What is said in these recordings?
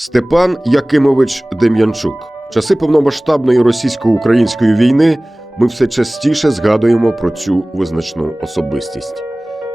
Степан Якимович Дем'янчук. Часи повномасштабної російсько-української війни ми все частіше згадуємо про цю визначну особистість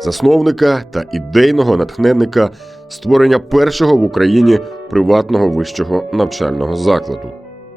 засновника та ідейного натхненника створення першого в Україні приватного вищого навчального закладу,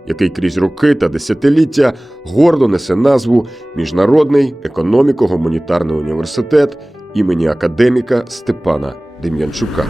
який крізь роки та десятиліття гордо несе назву Міжнародний економіко-гуманітарний університет імені академіка Степана Дем'янчука.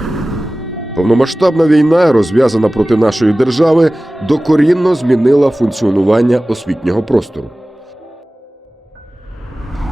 Повномасштабна війна, розв'язана проти нашої держави, докорінно змінила функціонування освітнього простору.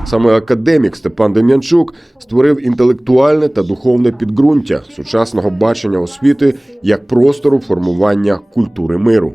Саме академік Степан Дем'янчук створив інтелектуальне та духовне підґрунтя сучасного бачення освіти як простору формування культури миру.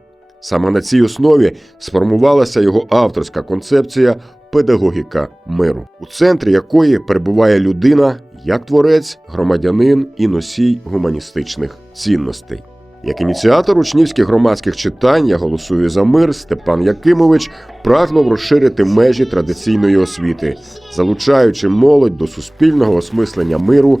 Саме на цій основі сформувалася його авторська концепція педагогіка миру, у центрі якої перебуває людина як творець, громадянин і носій гуманістичних цінностей. Як ініціатор учнівських громадських читань «Я голосую за мир Степан Якимович прагнув розширити межі традиційної освіти, залучаючи молодь до суспільного осмислення миру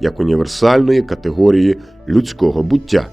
як універсальної категорії людського буття.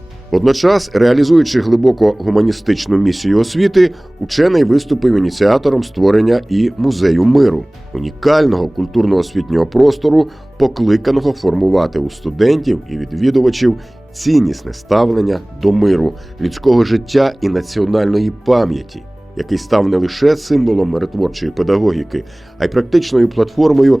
Водночас, реалізуючи глибоко гуманістичну місію освіти, учений виступив ініціатором створення і музею миру, унікального культурно-освітнього простору, покликаного формувати у студентів і відвідувачів ціннісне ставлення до миру, людського життя і національної пам'яті, який став не лише символом миротворчої педагогіки, а й практичною платформою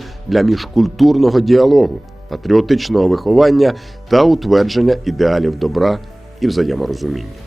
для міжкультурного діалогу, патріотичного виховання та утвердження ідеалів добра і взаєморозуміння.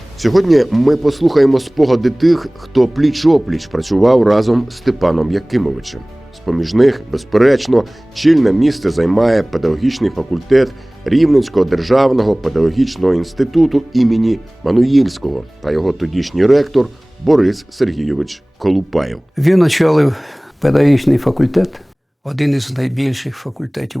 Сьогодні ми послухаємо спогади тих, хто пліч-опліч працював разом з Степаном Якимовичем. З-поміж них, безперечно, чільне місце займає педагогічний факультет Рівненського державного педагогічного інституту імені Мануїльського та його тодішній ректор Борис Сергійович Колупаєв. Він очолив педагогічний факультет, один із найбільших факультетів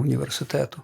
університету.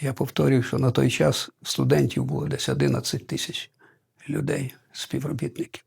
Я повторюю, що на той час студентів було десь 11 тисяч людей, співробітників.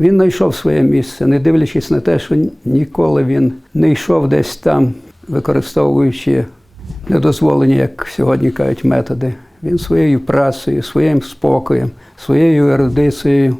Він знайшов своє місце, не дивлячись на те, що ніколи він не йшов десь там, використовуючи недозволені, як сьогодні кажуть, методи. Він своєю працею, своїм спокоєм, своєю ерудицією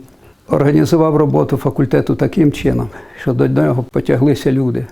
організував роботу факультету таким чином, що до нього потяглися люди.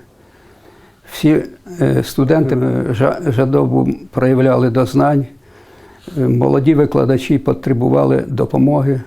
Всі е, студенти жадобу проявляли до знань, е, молоді викладачі потребували допомоги.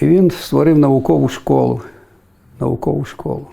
І він створив наукову школу. Наукову школу.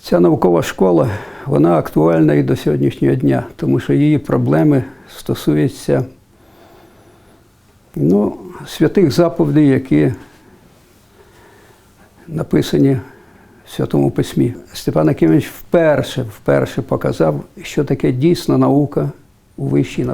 Ця наукова школа вона актуальна і до сьогоднішнього дня, тому що її проблеми стосуються ну, святих заповідей, які написані Святому Письмі. Степан Акимович вперше, вперше показав, що таке дійсна наука у вищій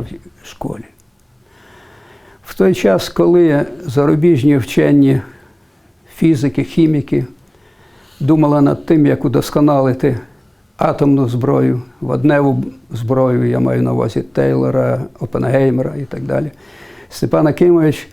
школі. В той час, коли зарубіжні вчені фізики, хіміки думали над тим, як удосконалити атомну зброю, водневу зброю, я маю на увазі Тейлора, Опенгеймера і так далі. Степан Акимович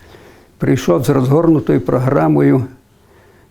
прийшов з розгорнутою програмою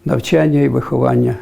навчання і виховання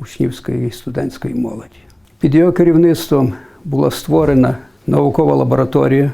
учнівської і студентської молоді. Під його керівництвом була створена наукова лабораторія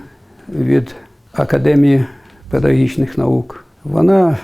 від Академії педагогічних наук. Вона,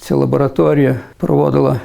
ця лабораторія, проводила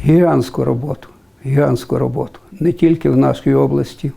гігантську роботу, гігантську роботу не тільки в нашій області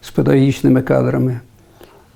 з педагогічними кадрами,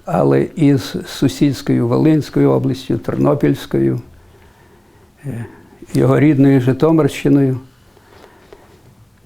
але і з сусідською Волинською областю, Тернопільською, е, його рідною Житомирщиною.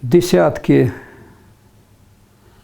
Десятки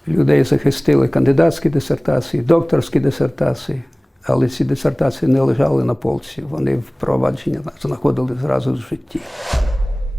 людей захистили кандидатські дисертації, докторські дисертації, але ці дисертації не лежали на полці, вони впровадження знаходили зразу в житті.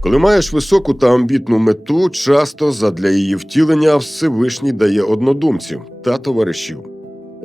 Коли маєш високу та амбітну мету, часто задля її втілення Всевишній дає однодумців та товаришів.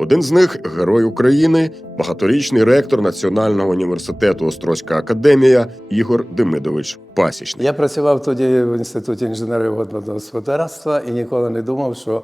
Один з них герой України, багаторічний ректор Національного університету Острозька академія Ігор Демидович Пасічник. Я працював тоді в інституті інженерів водного господарства і ніколи не думав, що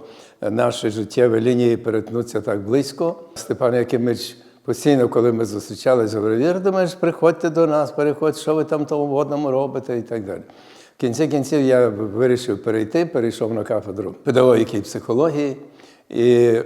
наші життєві лінії перетнуться так близько. Степан Якимич постійно, коли ми зустрічалися, говорив, Вір Демидович, приходьте до нас, переходь, що ви там тому водному робите і так далі. В кінці кінців я вирішив перейти, перейшов на кафедру педагогіки і психології. І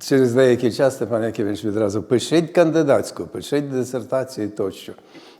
через деякий час Степан Якимович відразу пишіть кандидатську, пишіть дисертацію тощо.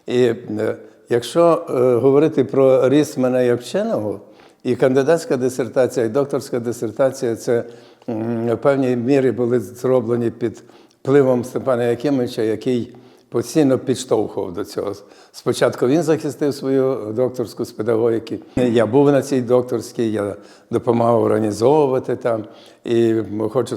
І е, якщо е, говорити про ріст мене як вченого, і кандидатська дисертація, і докторська дисертація це в певній мірі були зроблені під впливом Степана Якимовича, який постійно підштовхував до цього. Спочатку він захистив свою докторську з педагогіки. Я був на цій докторській, я допомагав організовувати там. І хочу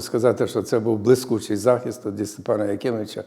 сказати, що це був блискучий захист від Степана Якимовича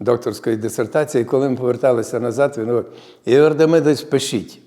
докторської дисертації. І коли ми поверталися назад, він говорив, Ігор Демидович, пишіть.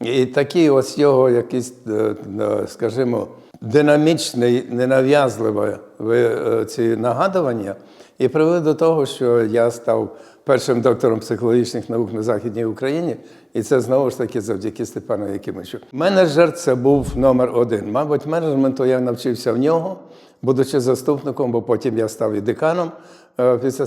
І такий ось його якийсь, е, е, скажімо, динамічний, ненав'язливе ви- ці нагадування, і привели до того, що я став першим доктором психологічних наук на Західній Україні, і це знову ж таки завдяки Степану Якимовичу. Менеджер це був номер один. Мабуть, менеджменту я навчився в нього, будучи заступником, бо потім я став і деканом е, після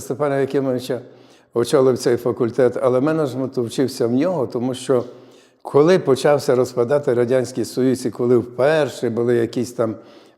Степана Якимовича, очолив цей факультет, але менеджменту вчився в нього, тому що. Коли почався розпадати Радянський Союз, і коли вперше були якісь там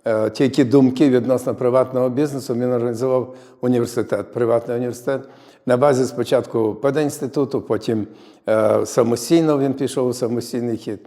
е, тільки думки відносно приватного бізнесу, він організував університет, приватний університет. На базі спочатку пединституту, потім е, самостійно він пішов у самостійний хід.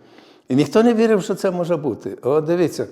І ніхто не вірив, що це може бути. От дивіться,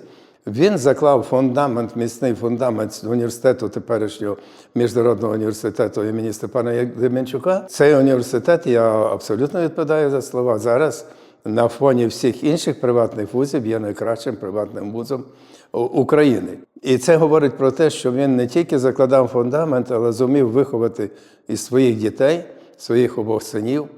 він заклав фундамент, міцний фундамент університету теперішнього міжнародного університету імені Степана Деменчука. Цей університет, я абсолютно відповідаю за слова. Зараз на фоні всіх інших приватних вузів є найкращим приватним вузом України. І це говорить про те, що він не тільки закладав фундамент, але зумів виховати із своїх дітей, своїх обох синів.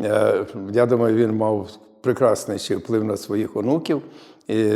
Е, Я думаю, він мав прекрасний ще вплив на своїх онуків. І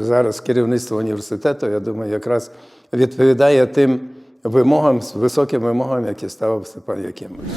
зараз керівництво університету, я думаю, якраз відповідає тим вимогам, високим вимогам, які ставив Степан Якимович.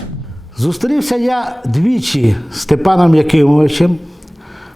Зустрівся я двічі з Степаном Якимовичем.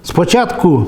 Спочатку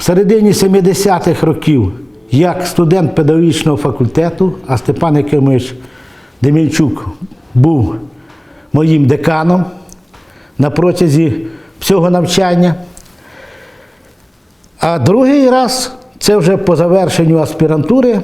в середині 70-х років як студент педагогічного факультету, а Степан Якимович Демінчук був моїм деканом на протязі всього навчання. А другий раз, це вже по завершенню аспірантури,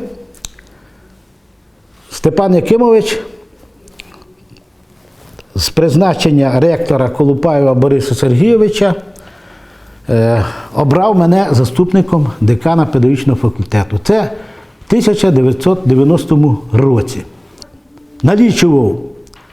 Степан Якимович з призначення ректора Колупаєва Бориса Сергійовича обрав мене заступником декана педагогічного факультету. Це в 1990 році. Налічував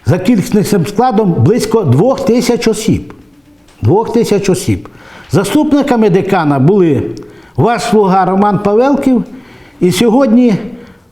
за кількісним складом близько двох тисяч осіб. Двох тисяч осіб. Заступниками декана були ваш слуга Роман Павелків і сьогодні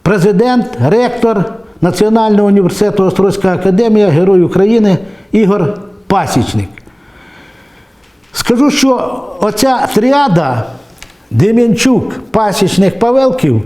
президент, ректор Національного університету Острозька академія, Герой України Ігор Пасічник. Скажу, що оця тріада Дем'янчук, Пасічник, Павелків,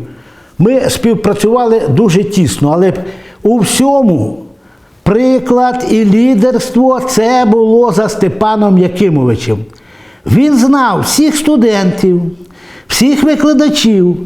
ми співпрацювали дуже тісно, але у всьому приклад і лідерство це було за Степаном Якимовичем. Він знав всіх студентів, всіх викладачів.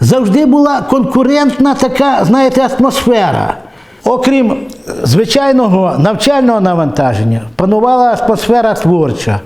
Завжди була конкурентна така, знаєте, атмосфера. Окрім звичайного навчального навантаження, панувала атмосфера творча.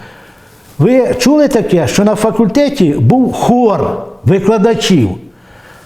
Ви чули таке, що на факультеті був хор викладачів.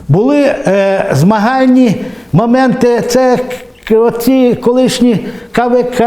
Були е, змагальні моменти, це оці колишні КВК,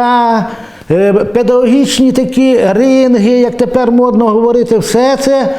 е, педагогічні такі ринги, як тепер модно говорити, все це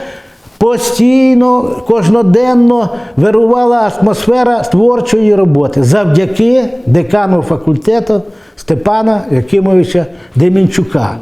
постійно, кожноденно вирувала атмосфера творчої роботи завдяки декану факультету Степана Якимовича Демінчука.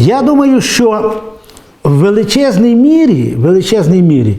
Я думаю, що в величезній мірі, величезній мірі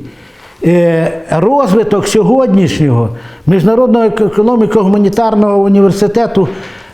е, розвиток сьогоднішнього міжнародного економіко-гуманітарного університету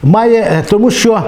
має, е, тому що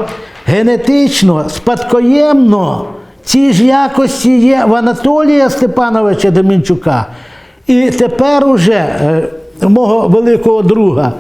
генетично, спадкоємно ці ж якості є в Анатолія Степановича Демінчука. І тепер уже е, мого великого друга,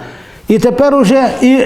і тепер уже і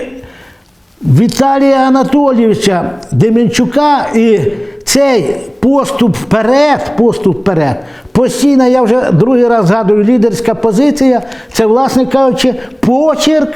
Віталія Анатолійовича Деменчука і цей поступ вперед, поступ вперед. Постійно, я вже другий раз згадую, лідерська позиція це, власне кажучи, почерк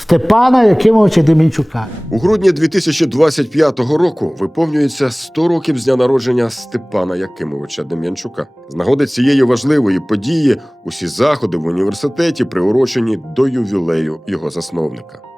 Степана Якимовича Демінчука. У грудні 2025 року виповнюється 100 років з дня народження Степана Якимовича Дем'янчука. З нагоди цієї важливої події усі заходи в університеті приурочені до ювілею його засновника.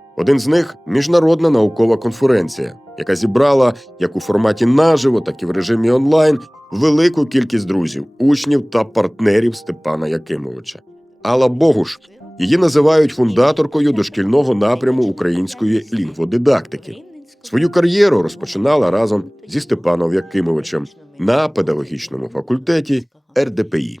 Один з них міжнародна наукова конференція, яка зібрала як у форматі наживо, так і в режимі онлайн велику кількість друзів, учнів та партнерів Степана Якимовича. Алла Богуш її називають фундаторкою дошкільного напряму української лінгводидактики. Свою кар'єру розпочинала разом зі Степаном Якимовичем на педагогічному факультеті РДПІ.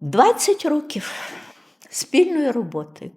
20 років спільної роботи,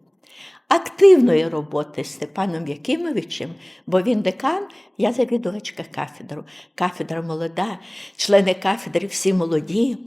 активної роботи з Степаном Якимовичем, бо він декан, я завідувачка кафедру. Кафедра молода, члени кафедри всі молоді.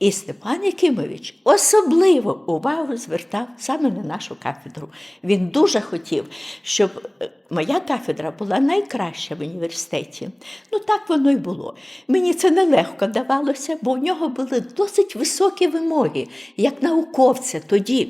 І Степан Якимович особливо увагу звертав саме на нашу кафедру. Він дуже хотів, щоб е, моя кафедра була найкраща в університеті. Ну так воно й було. Мені це нелегко давалося, бо у нього були досить високі вимоги, як науковця тоді.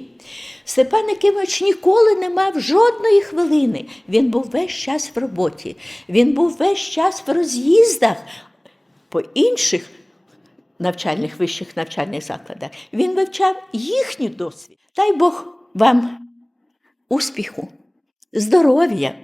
Степан Якимович ніколи не мав жодної хвилини. Він був весь час в роботі, він був весь час в роз'їздах по інших навчальних вищих навчальних закладах. Він вивчав їхній досвід. Дай Бог вам успіху, здоров'я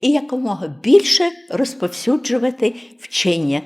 і якомога більше розповсюджувати вчення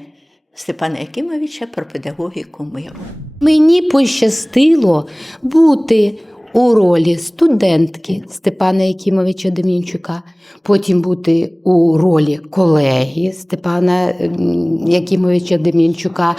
Степана Якимовича про педагогіку миру. Мені пощастило бути у ролі студентки Степана Якимовича Демінчука, потім бути у ролі колеги Степана ем, Якимовича Демінчука.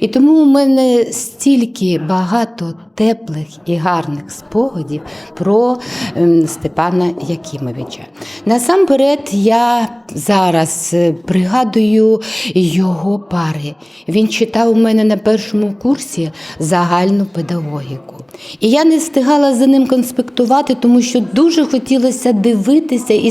І тому у мене стільки багато теплих і гарних спогадів про ем, Степана Якимовича. Насамперед, я зараз е, пригадую його пари. Він читав у мене на першому курсі загальну педагогіку. І я не встигала за ним конспектувати, тому що дуже хотілося дивитися і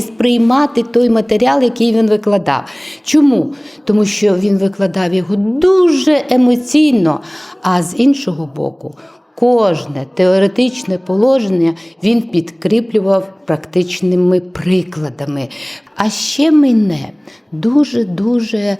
сприймати той матеріал, який він викладав. Чому? Тому що він викладав його дуже емоційно, а з іншого боку, кожне теоретичне положення він підкріплював практичними прикладами. А ще мене дуже-дуже е,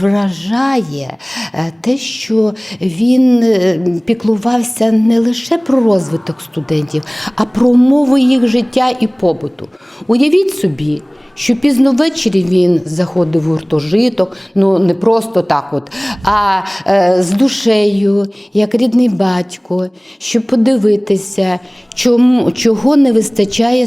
вражає е, те, що він е, піклувався не лише про розвиток студентів, а про умови їх життя і побуту. Уявіть собі, що пізно ввечері він заходив в гуртожиток, ну не просто так, от, а е, з душею, як рідний батько, щоб подивитися, чому, чого не вистачає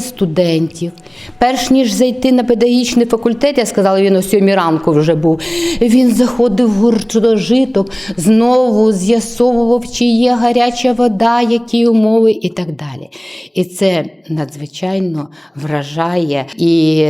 студентів. Перш ніж зайти на педагогічний факультет, я сказала, він о сьомій ранку вже був. Він заходив в гуртожиток, знову з'ясовував, чи є гаряча вода, які умови і так далі. І це надзвичайно вражає і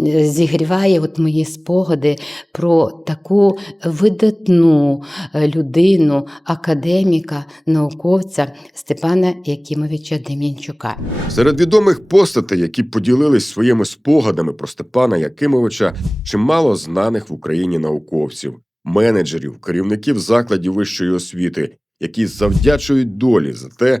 зігріває от мої спогади про таку видатну е, людину, академіка, науковця Степана Якимовича Демінчука. Серед відомих постатей, які поділились своїми спогадами про Степана Якимовича, чимало знаних в Україні науковців, менеджерів, керівників закладів вищої освіти, які завдячують долі за те,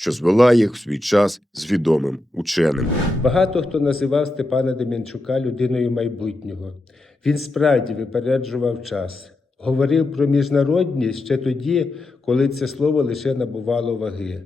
що звела їх в свій час з відомим ученим. Багато хто називав Степана Дем'янчука людиною майбутнього. Він справді випереджував час, говорив про міжнародність ще тоді, коли це слово лише набувало ваги.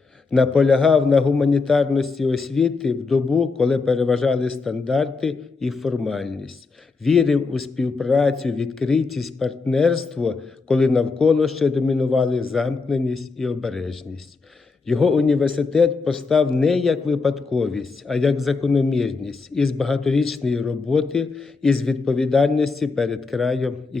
Наполягав на гуманітарності освіти в добу, коли переважали стандарти і формальність. Вірив у співпрацю, відкритість, партнерство, коли навколо ще домінували замкненість і обережність. Його університет постав не як випадковість, а як закономірність із багаторічної роботи, із відповідальності перед краєм і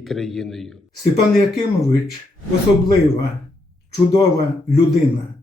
країною. Степан Якимович особлива, чудова людина,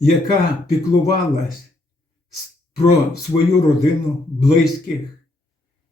яка піклувалась про свою родину, близьких,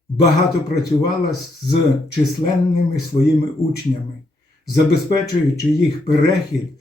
багато працювала з численними своїми учнями, забезпечуючи їх перехід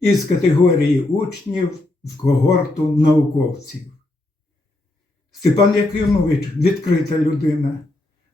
із категорії учнів в когорту науковців. Степан Якимович відкрита людина.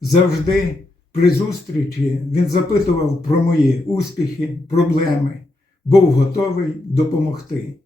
Завжди при зустрічі він запитував про мої успіхи, проблеми, був готовий допомогти.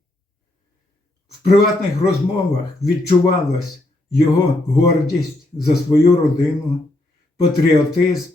В приватних розмовах відчувалось, його гордість за свою родину, патріотизм,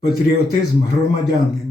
патріотизм громадянина.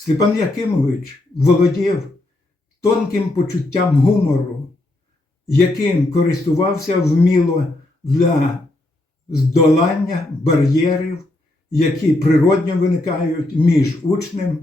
Степан Якимович володів тонким почуттям гумору, яким користувався вміло для здолання бар'єрів, які природньо виникають між учнем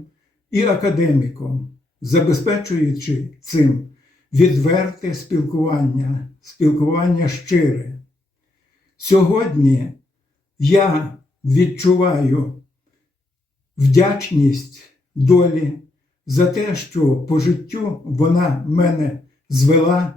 і академіком, забезпечуючи цим відверте спілкування, спілкування щире. Сьогодні я відчуваю вдячність долі за те, що по життю вона мене звела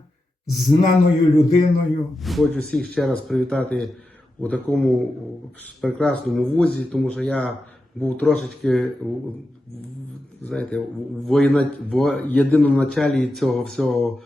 знаною людиною. Хочу всіх ще раз привітати у такому прекрасному вузі, тому що я був трошечки, знаєте, воєна- в єдиноначалі цього всього,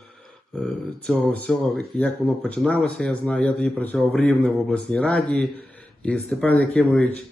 е, цього всього, як воно починалося, я знаю. Я тоді працював в Рівне в обласній раді, і Степан Якимович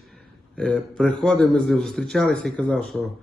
е, приходив, ми з ним зустрічалися і казав, що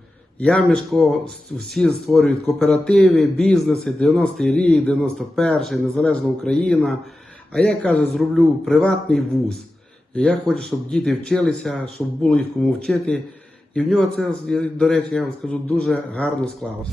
я, Мішко, всі створюють кооперативи, бізнеси, 90-й рік, 91-й, незалежна Україна. А я каже, зроблю приватний вуз. І я хочу, щоб діти вчилися, щоб було їх кому вчити. І в нього це, до речі, я вам скажу, дуже гарно склалося.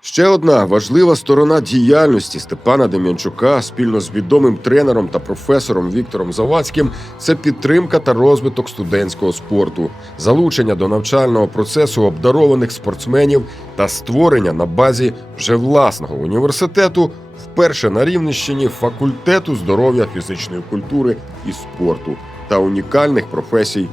Ще одна важлива сторона діяльності Степана Дем'янчука спільно з відомим тренером та професором Віктором Завадським це підтримка та розвиток студентського спорту, залучення до навчального процесу обдарованих спортсменів та створення на базі вже власного університету вперше на Рівненщині факультету здоров'я фізичної культури і спорту та унікальних професій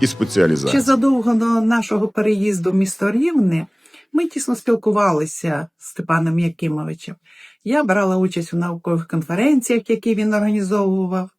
і спеціалізацій. Ще задовго до нашого переїзду в місто Рівне ми тісно спілкувалися з Степаном Якимовичем. Я брала участь у наукових конференціях, які він організовував.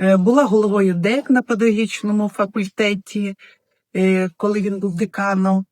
Е, Була головою ДЕК на педагогічному факультеті, е, коли він був деканом.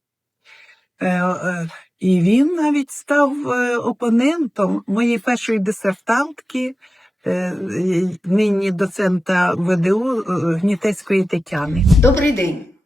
Е, І він навіть став опонентом моєї першої дисертантки, нині доцента ВДУ Гнітецької Тетяни. Добрий день!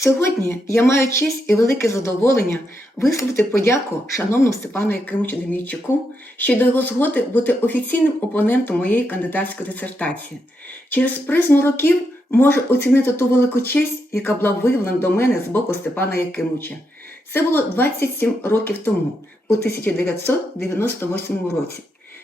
Сьогодні я маю честь і велике задоволення висловити подяку шановному Степану Якимовичу Демійчуку щодо його згоди бути офіційним опонентом моєї кандидатської дисертації. Через призму років можу оцінити ту велику честь, яка була виявлена до мене з боку Степана Якимовича. Це було 27 років тому, у 1998 році.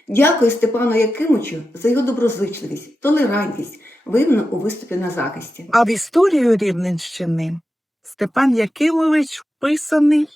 Дякую Степану Якимовичу за його доброзичливість, толерантність, виявлену у виступі на захисті. А в історію Рівненщини Степан Якимович вписаний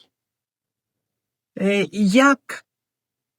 е, як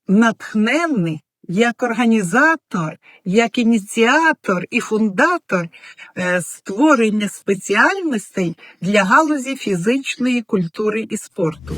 натхненний, як організатор, як ініціатор і фундатор е, створення спеціальностей для галузі фізичної культури і спорту.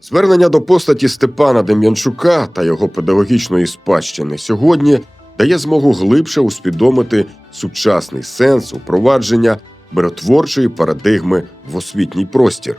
Звернення до постаті Степана Дем'янчука та його педагогічної спадщини сьогодні дає змогу глибше усвідомити сучасний сенс упровадження миротворчої парадигми в освітній простір.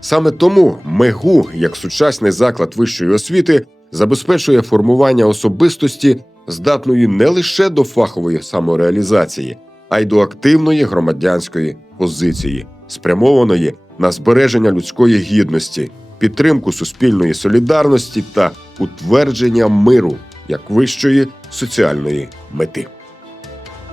Саме тому МЕГУ, як сучасний заклад вищої освіти, забезпечує формування особистості, здатної не лише до фахової самореалізації, а й до активної громадянської позиції, спрямованої на збереження людської гідності, підтримку суспільної солідарності та утвердження миру як вищої соціальної мети.